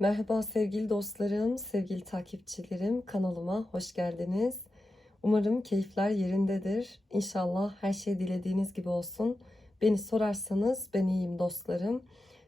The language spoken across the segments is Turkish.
Merhaba sevgili dostlarım, sevgili takipçilerim. Kanalıma hoş geldiniz. Umarım keyifler yerindedir. İnşallah her şey dilediğiniz gibi olsun. Beni sorarsanız ben iyiyim dostlarım.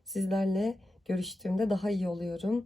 Sizlerle görüştüğümde daha iyi oluyorum.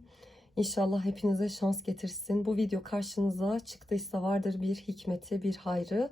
İnşallah hepinize şans getirsin. Bu video karşınıza çıktıysa vardır bir hikmeti, bir hayrı.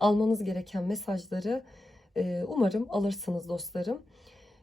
Almanız gereken mesajları umarım alırsınız dostlarım.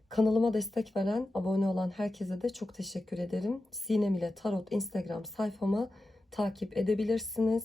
Kanalıma destek veren, abone olan herkese de çok teşekkür ederim. Sinem ile Tarot Instagram sayfamı takip edebilirsiniz.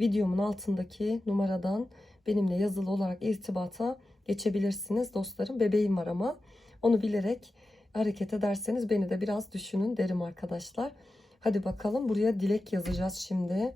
Videomun altındaki numaradan benimle yazılı olarak irtibata geçebilirsiniz dostlarım. Bebeğim var ama onu bilerek hareket ederseniz beni de biraz düşünün derim arkadaşlar. Hadi bakalım buraya dilek yazacağız şimdi.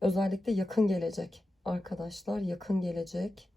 Özellikle yakın gelecek arkadaşlar. Yakın gelecek.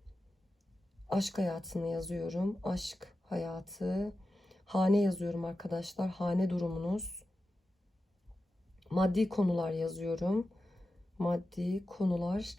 Aşk hayatını yazıyorum. Aşk hayatı. Hane yazıyorum arkadaşlar. Hane durumunuz. Maddi konular yazıyorum. Maddi konular.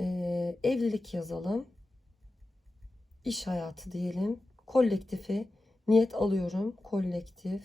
Ee, evlilik yazalım. İş hayatı diyelim. Kolektifi niyet alıyorum. Kolektif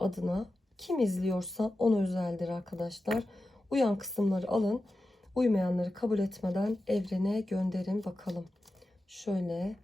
adına. Kim izliyorsa ona özeldir arkadaşlar. Uyan kısımları alın. Uymayanları kabul etmeden evrene gönderin bakalım. Şöyle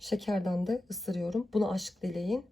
şekerden de ısırıyorum. Bunu aşk dileyin.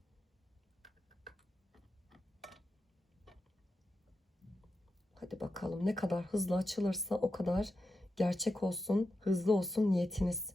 Hadi bakalım ne kadar hızlı açılırsa o kadar gerçek olsun, hızlı olsun niyetiniz.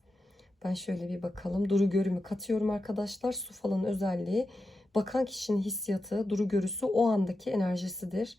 Ben şöyle bir bakalım. Duru görümü katıyorum arkadaşlar. Su falan özelliği bakan kişinin hissiyatı, duru görüsü o andaki enerjisidir.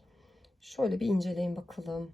Şöyle bir inceleyin bakalım.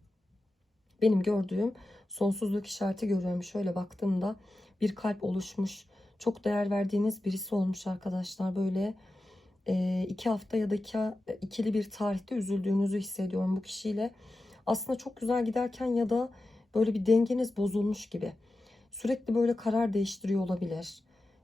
Benim gördüğüm sonsuzluk işareti görüyorum. Şöyle baktığımda bir kalp oluşmuş. Çok değer verdiğiniz birisi olmuş arkadaşlar. Böyle e, iki hafta ya da iki, ikili bir tarihte üzüldüğünüzü hissediyorum bu kişiyle. Aslında çok güzel giderken ya da böyle bir dengeniz bozulmuş gibi. Sürekli böyle karar değiştiriyor olabilir.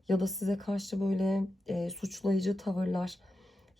Ya da size karşı böyle e, suçlayıcı tavırlar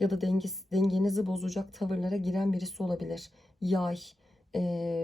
ya da dengesi, dengenizi bozacak tavırlara giren birisi olabilir. Yay, e,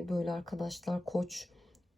böyle arkadaşlar koç,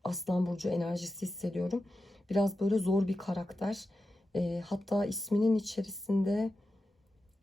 aslan burcu enerjisi hissediyorum. Biraz böyle zor bir karakter. E, hatta isminin içerisinde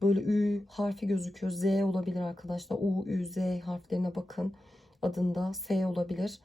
böyle Ü harfi gözüküyor. Z olabilir arkadaşlar. U, Ü, Z harflerine bakın. Adında S olabilir.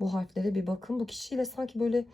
Bu harflere bir bakın. Bu kişiyle sanki böyle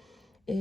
e,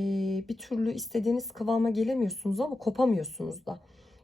bir türlü istediğiniz kıvama gelemiyorsunuz ama kopamıyorsunuz da.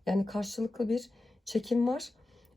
Yani karşılıklı bir çekim var.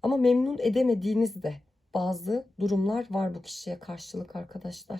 Ama memnun edemediğiniz de bazı durumlar var bu kişiye karşılık arkadaşlar.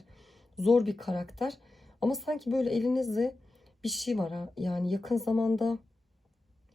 Zor bir karakter. Ama sanki böyle elinizde bir şey var ha. Yani yakın zamanda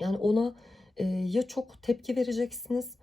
yani ona e, ya çok tepki vereceksiniz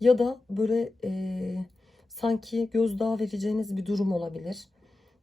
ya da böyle e, sanki gözdağı vereceğiniz bir durum olabilir.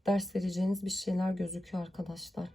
Ders vereceğiniz bir şeyler gözüküyor arkadaşlar.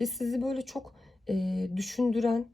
Ve sizi böyle çok e, düşündüren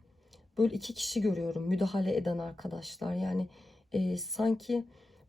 böyle iki kişi görüyorum müdahale eden arkadaşlar. Yani e, sanki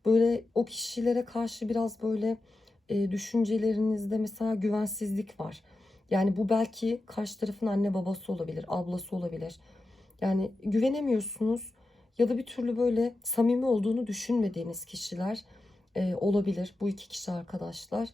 böyle o kişilere karşı biraz böyle e, düşüncelerinizde mesela güvensizlik var. Yani bu belki karşı tarafın anne babası olabilir, ablası olabilir. Yani güvenemiyorsunuz ya da bir türlü böyle samimi olduğunu düşünmediğiniz kişiler e, olabilir. Bu iki kişi arkadaşlar.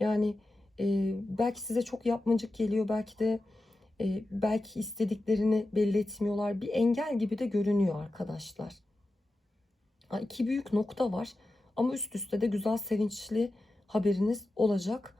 Yani e, belki size çok yapmacık geliyor, belki de e, belki istediklerini belli etmiyorlar. Bir engel gibi de görünüyor arkadaşlar. Ha, iki büyük nokta var ama üst üste de güzel sevinçli haberiniz olacak.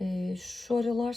E, şu aralar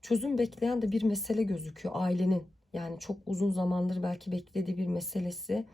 çözüm bekleyen de bir mesele gözüküyor ailenin. Yani çok uzun zamandır belki beklediği bir meselesi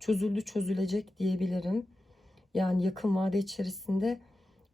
çözüldü çözülecek diyebilirim. Yani yakın vade içerisinde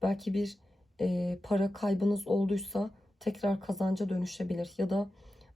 belki bir e, para kaybınız olduysa tekrar kazanca dönüşebilir. Ya da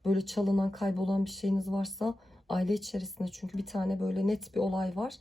böyle çalınan kaybolan bir şeyiniz varsa aile içerisinde çünkü bir tane böyle net bir olay var.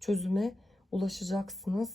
Çözüme ulaşacaksınız.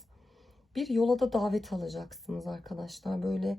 Bir yola da davet alacaksınız arkadaşlar. Böyle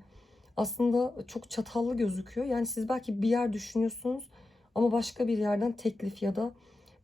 aslında çok çatallı gözüküyor. Yani siz belki bir yer düşünüyorsunuz ama başka bir yerden teklif ya da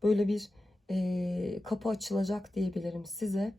böyle bir e, kapı açılacak diyebilirim size.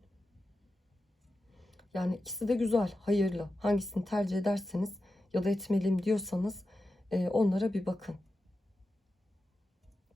Yani ikisi de güzel, hayırlı. Hangisini tercih ederseniz ya da etmeliyim diyorsanız e, onlara bir bakın.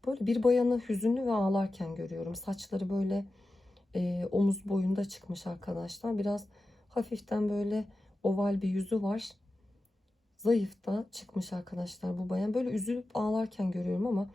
Böyle bir bayanı hüzünlü ve ağlarken görüyorum. Saçları böyle e, omuz boyunda çıkmış arkadaşlar. Biraz hafiften böyle oval bir yüzü var. Zayıf da çıkmış arkadaşlar bu bayan. Böyle üzülüp ağlarken görüyorum ama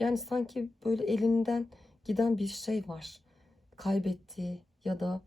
yani sanki böyle elinden giden bir şey var. Kaybettiği ya da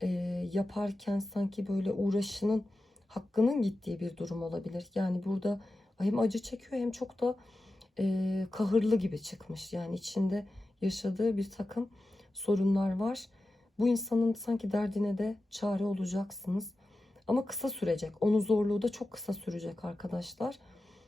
e, yaparken sanki böyle uğraşının hakkının gittiği bir durum olabilir. Yani burada hem acı çekiyor hem çok da e, kahırlı gibi çıkmış. Yani içinde yaşadığı bir takım sorunlar var. Bu insanın sanki derdine de çare olacaksınız. Ama kısa sürecek. Onun zorluğu da çok kısa sürecek arkadaşlar.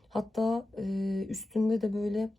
Hatta e, üstünde de böyle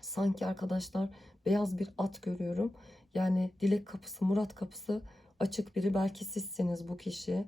sanki arkadaşlar beyaz bir at görüyorum. Yani dilek kapısı, murat kapısı açık biri. Belki sizsiniz bu kişi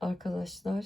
arkadaşlar.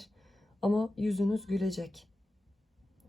Ama yüzünüz gülecek.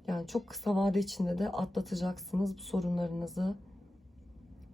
Yani çok kısa vade içinde de atlatacaksınız bu sorunlarınızı.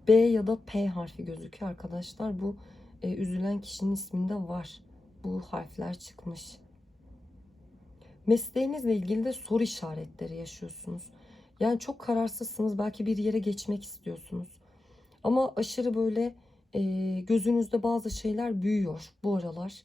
B ya da P harfi gözüküyor arkadaşlar. Bu e, üzülen kişinin isminde var. Bu harfler çıkmış. Mesleğinizle ilgili de soru işaretleri yaşıyorsunuz. Yani çok kararsızsınız. Belki bir yere geçmek istiyorsunuz. Ama aşırı böyle e, gözünüzde bazı şeyler büyüyor bu aralar.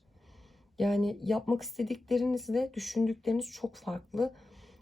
Yani yapmak istediklerinizle düşündükleriniz çok farklı.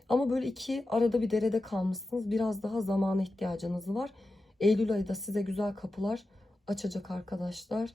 Ama böyle iki arada bir derede kalmışsınız. Biraz daha zamana ihtiyacınız var. Eylül ayı da size güzel kapılar açacak arkadaşlar.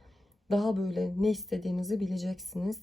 Daha böyle ne istediğinizi bileceksiniz.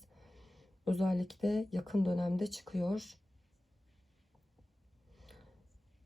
Özellikle yakın dönemde çıkıyor.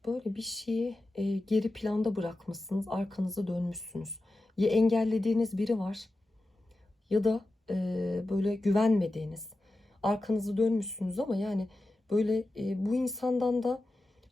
Böyle bir şeyi e, geri planda bırakmışsınız. Arkanızı dönmüşsünüz. Ya engellediğiniz biri var ya da e, böyle güvenmediğiniz. Arkanızı dönmüşsünüz ama yani böyle e, bu insandan da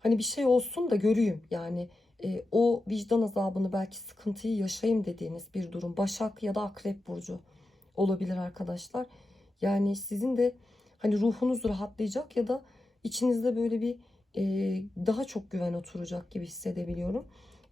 hani bir şey olsun da göreyim. Yani e, o vicdan azabını belki sıkıntıyı yaşayayım dediğiniz bir durum. Başak ya da Akrep burcu olabilir arkadaşlar. Yani sizin de hani ruhunuz rahatlayacak ya da içinizde böyle bir e, daha çok güven oturacak gibi hissedebiliyorum.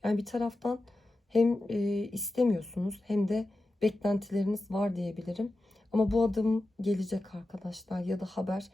Yani bir taraftan hem e, istemiyorsunuz hem de beklentileriniz var diyebilirim. Ama bu adım gelecek arkadaşlar ya da haber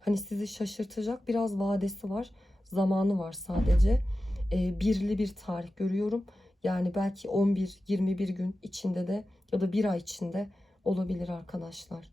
hani sizi şaşırtacak biraz vadesi var. Zamanı var sadece. E, birli bir tarih görüyorum. Yani belki 11-21 gün içinde de ya da bir ay içinde olabilir arkadaşlar.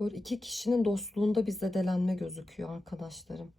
Böyle iki kişinin dostluğunda bir zedelenme gözüküyor arkadaşlarım.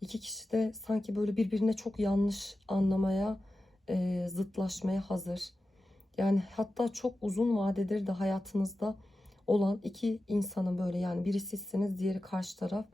İki kişi de sanki böyle birbirine çok yanlış anlamaya, e, zıtlaşmaya hazır. Yani hatta çok uzun vadedir de hayatınızda olan iki insanın böyle yani biri sizsiniz diğeri karşı taraf.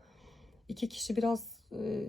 İki kişi biraz e,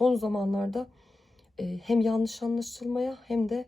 son zamanlarda e, hem yanlış anlaşılmaya hem de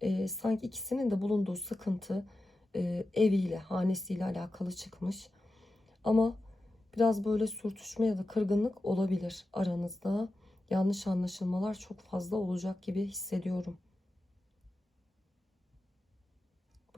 e, sanki ikisinin de bulunduğu sıkıntı e, eviyle, hanesiyle alakalı çıkmış. Ama biraz böyle sürtüşme ya da kırgınlık olabilir aranızda. Yanlış anlaşılmalar çok fazla olacak gibi hissediyorum.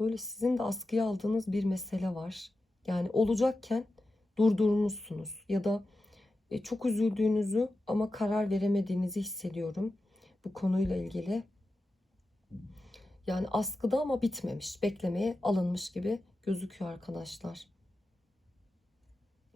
Böyle sizin de askıya aldığınız bir mesele var. Yani olacakken durdurmuşsunuz ya da e, çok üzüldüğünüzü ama karar veremediğinizi hissediyorum bu konuyla ilgili. Yani askıda ama bitmemiş, beklemeye alınmış gibi gözüküyor arkadaşlar.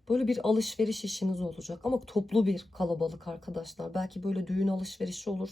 Böyle bir alışveriş işiniz olacak ama toplu bir kalabalık arkadaşlar. Belki böyle düğün alışverişi olur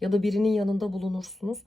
ya da birinin yanında bulunursunuz.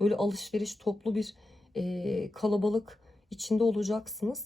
Böyle alışveriş toplu bir e, kalabalık içinde olacaksınız.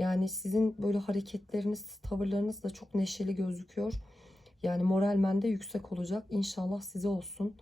Yani sizin böyle hareketleriniz, tavırlarınız da çok neşeli gözüküyor. Yani moralmen de yüksek olacak. İnşallah size olsun.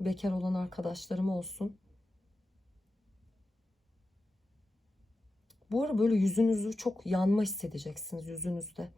Bekar olan arkadaşlarım olsun. Bu ara böyle yüzünüzü çok yanma hissedeceksiniz yüzünüzde.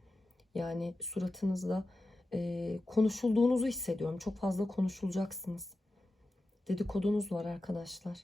Yani suratınızda e, konuşulduğunuzu hissediyorum. Çok fazla konuşulacaksınız. Dedikodunuz var arkadaşlar.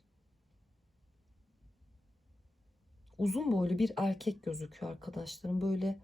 Uzun boylu bir erkek gözüküyor arkadaşlarım. Böyle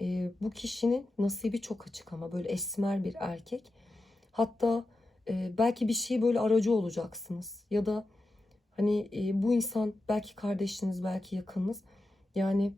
e, bu kişinin nasibi çok açık ama böyle esmer bir erkek. Hatta e, belki bir şey böyle aracı olacaksınız. Ya da Hani e, bu insan belki kardeşiniz, belki yakınınız. Yani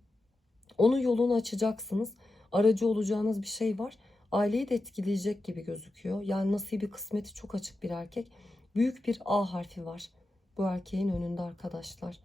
onun yolunu açacaksınız. Aracı olacağınız bir şey var. Aileyi de etkileyecek gibi gözüküyor. Yani nasibi kısmeti çok açık bir erkek. Büyük bir A harfi var bu erkeğin önünde arkadaşlar.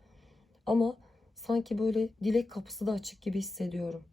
Ama sanki böyle dilek kapısı da açık gibi hissediyorum.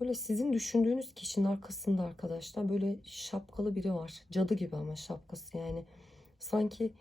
Böyle sizin düşündüğünüz kişinin arkasında arkadaşlar böyle şapkalı biri var. Cadı gibi ama şapkası yani. Sanki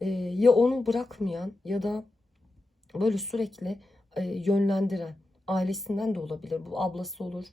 e, ya onu bırakmayan ya da böyle sürekli e, yönlendiren ailesinden de olabilir. Bu ablası olur.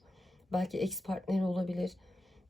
Belki ex partneri olabilir.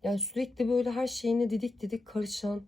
Yani sürekli böyle her şeyine didik didik karışan,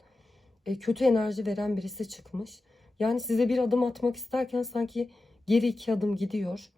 e, kötü enerji veren birisi çıkmış. Yani size bir adım atmak isterken sanki geri iki adım gidiyor.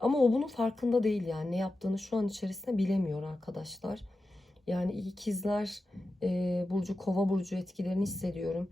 Ama o bunun farkında değil yani ne yaptığını şu an içerisinde bilemiyor arkadaşlar. Yani ikizler e, burcu kova burcu etkilerini hissediyorum.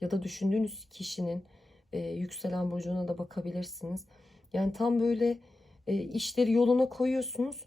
Ya da düşündüğünüz kişinin e, yükselen burcuna da bakabilirsiniz. Yani tam böyle e, işleri yoluna koyuyorsunuz.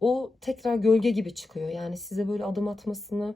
O tekrar gölge gibi çıkıyor. Yani size böyle adım atmasını,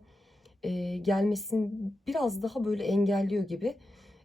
e, gelmesini biraz daha böyle engelliyor gibi.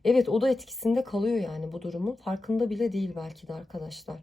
Evet o da etkisinde kalıyor yani bu durumun. Farkında bile değil belki de arkadaşlar.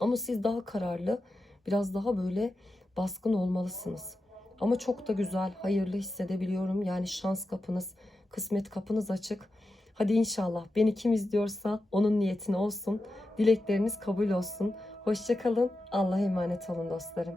Ama siz daha kararlı, biraz daha böyle baskın olmalısınız. Ama çok da güzel, hayırlı hissedebiliyorum. Yani şans kapınız, kısmet kapınız açık. Hadi inşallah beni kim izliyorsa onun niyetine olsun. Dilekleriniz kabul olsun. Hoşçakalın. Allah'a emanet olun dostlarım.